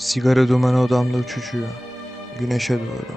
Sigara dumanı odamda uçuşuyor. Güneşe doğru.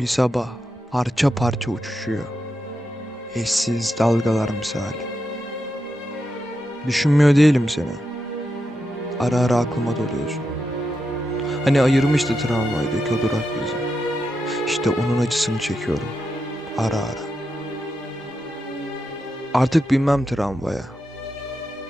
Bir sabah parça parça uçuşuyor. Eşsiz dalgalar misali. Düşünmüyor değilim seni. Ara ara aklıma doluyorsun. Hani ayırmıştı tramvaydaki o durak bizi. İşte onun acısını çekiyorum. Ara ara. Artık binmem tramvaya.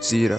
Zira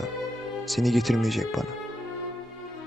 seni getirmeyecek bana.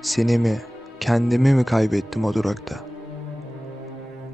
Seni mi, kendimi mi kaybettim o durakta?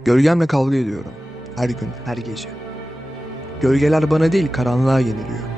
Gölgemle kavga ediyorum. Her gün, her gece. Gölgeler bana değil karanlığa yeniliyor.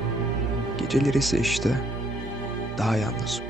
Geceleri ise işte daha yalnızım.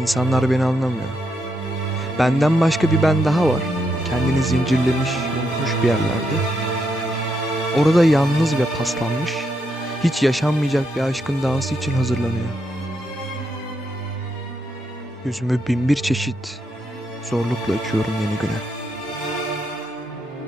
İnsanlar beni anlamıyor. Benden başka bir ben daha var. Kendini zincirlemiş, unutmuş bir yerlerde. Orada yalnız ve paslanmış, hiç yaşanmayacak bir aşkın dansı için hazırlanıyor. Yüzümü bin bir çeşit zorlukla açıyorum yeni güne.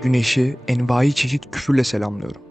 Güneşi envai çeşit küfürle selamlıyorum.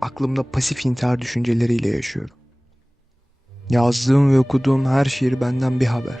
Aklımda pasif intihar düşünceleriyle yaşıyorum. Yazdığım ve okuduğum her şiir benden bir haber.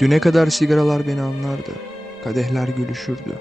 Düne kadar sigaralar beni anlardı. Kadehler gülüşürdü.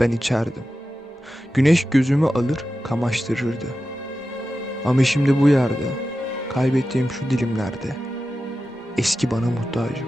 Ben içerdim. Güneş gözümü alır, kamaştırırdı. Ama şimdi bu yerde, kaybettiğim şu dilimlerde, eski bana muhtacım.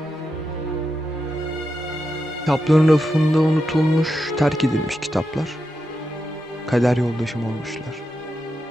Kitapların rafında unutulmuş, terk edilmiş kitaplar. Kader yoldaşım olmuşlar.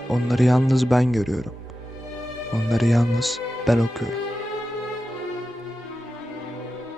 Onları yalnız ben görüyorum. Onları yalnız ben okuyorum.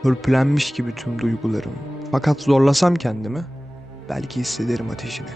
Hırpülenmiş gibi tüm duygularım. Fakat zorlasam kendimi, belki hissederim ateşini.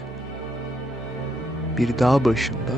Bir dağ başında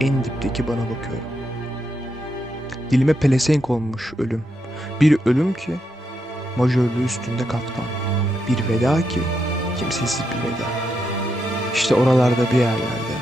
en dipteki bana bakıyorum. Dilime pelesenk olmuş ölüm. Bir ölüm ki majörlü üstünde kaftan. Bir veda ki kimsesiz bir veda. İşte oralarda bir yerlerde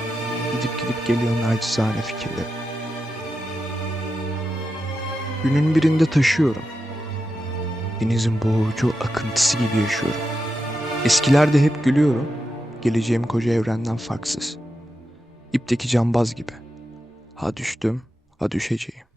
gidip gidip geliyor nacizane fikirlerim. Günün birinde taşıyorum. Denizin boğucu akıntısı gibi yaşıyorum. Eskilerde hep gülüyorum. Geleceğim koca evrenden farksız. İpteki cambaz gibi. Ha düştüm, ha düşeceğim.